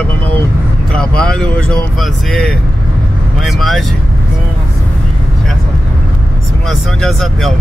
agora um trabalho. Hoje nós vamos fazer uma imagem com simulação de asa delta.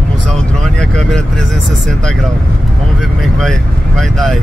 Vamos usar o drone e a câmera 360 graus. Vamos ver como é que vai, vai dar aí.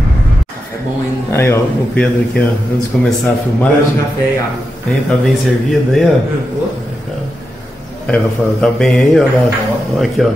É bom, hein? Aí, ó, o Pedro aqui, ó, antes de começar a filmagem. Um café e água. Hein, tá bem servido aí, ó. Hum, Aí, Rafael, tá bem aí, ó. ó, Aqui, ó.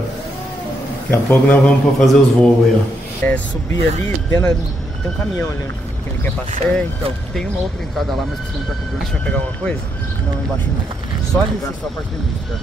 Daqui a pouco nós vamos pra fazer os voos aí, ó. É, subir ali, dentro, tem um caminhão ali que ele quer passar. É, então, tem uma outra entrada lá, mas que você não tá cobrindo. A gente vai pegar alguma coisa? Não, embaixo não. Só ali. Só a parte de vista.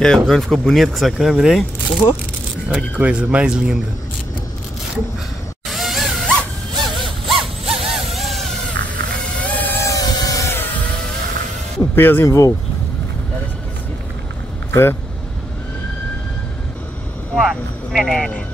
E aí, o drone ficou bonito com essa câmera aí? Uhum. Olha que coisa mais linda. O peso em voo. É. One minute.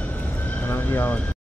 Tá na avião aqui.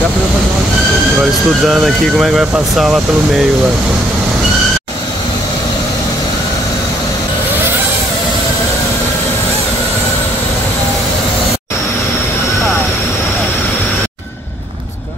Dá pra fazer uma Agora estudando aqui como é que vai passar lá pelo meio lá.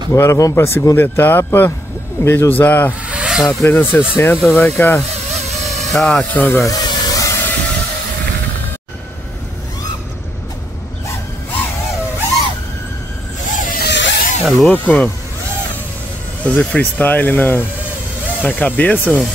Agora vamos para a segunda etapa. Em vez de usar a 360, vai a Action agora. É louco, meu. Fazer freestyle na, na cabeça, meu.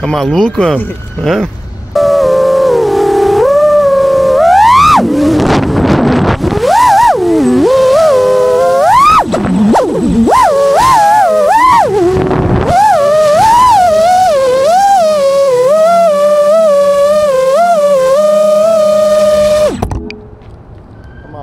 Tá maluco, meu? Hã?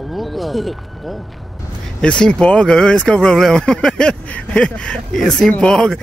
Maluco? Ele se empolga, viu? esse que é o problema. Ele se empolga.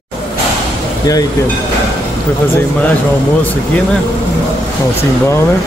E aí, Pedro? Foi fazer imagem, o almoço aqui, né? Com o simbol, né?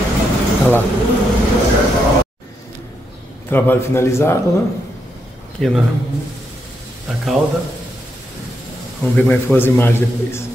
Olha lá. Trabalho finalizado, né? Aqui na, na cauda. Vamos ver como é que ficou as imagens depois.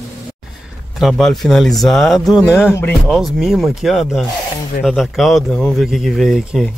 Trabalho finalizado, né? um. Olha os mimos aqui, ó, da, Vamos ver. da, da cauda. Vamos ver o que, que veio aqui.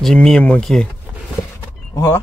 De mimo aqui. Ó.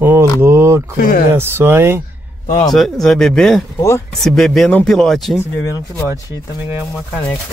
Ô, louco, olha só, hein? Toma. Você vai beber? Ô. Se beber, não pilote, hein? Se beber no pilote e também ganhar uma caneca.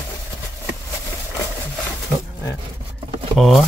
Ó.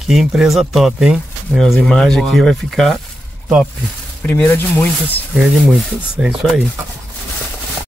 Que empresa top, hein? As imagens aqui vai ficar top. Primeira de muitas. É de muitas. É isso aí.